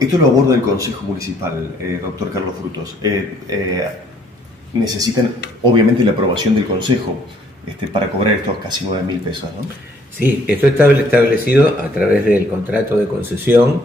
Esto lo aborda el Consejo Municipal, eh, doctor Carlos Frutos. Eh, eh, necesitan, obviamente, la aprobación del Consejo este, para cobrar estos casi 9 mil pesos, ¿no? Sí, esto está establecido a través del contrato de concesión.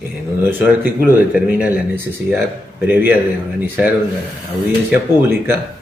En uno de esos artículos determina la necesidad previa de organizar una audiencia pública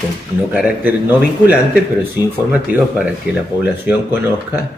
con no carácter no vinculante, pero sí informativo para que la población conozca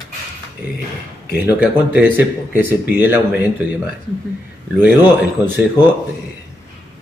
qué es lo que acontece, por qué se pide el aumento y demás. Luego el Consejo eh,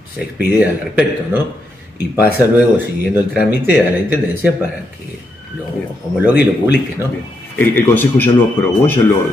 se expide al respecto, ¿no? Y pasa luego, siguiendo el trámite, a la Intendencia para que lo homologue y lo publique, ¿no? El, el Consejo ya lo aprobó, ya lo...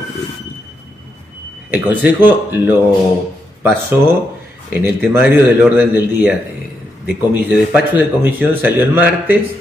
El Consejo lo pasó en el temario del orden del día eh, de, comis- de despacho de comisión, salió el martes,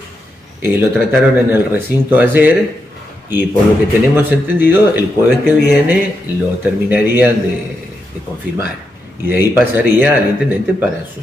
eh, lo trataron en el recinto ayer y por lo que tenemos entendido, el jueves que viene lo terminarían de, confirmar y de ahí pasaría al intendente para su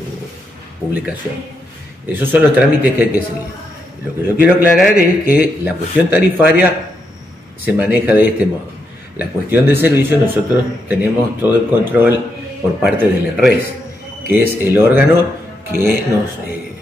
publicación. Esos son los trámites que hay que seguir. Lo que yo quiero aclarar es que la cuestión tarifaria se maneja de este modo. La cuestión de servicio nosotros tenemos todo el control por parte del ERRES, que es el órgano que nos, eh,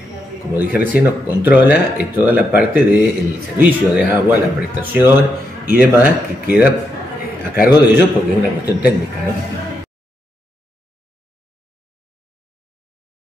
como dije recién, nos controla en toda la parte del servicio de agua, la prestación y demás, que queda eh, a cargo de ellos porque es una cuestión técnica. ¿no?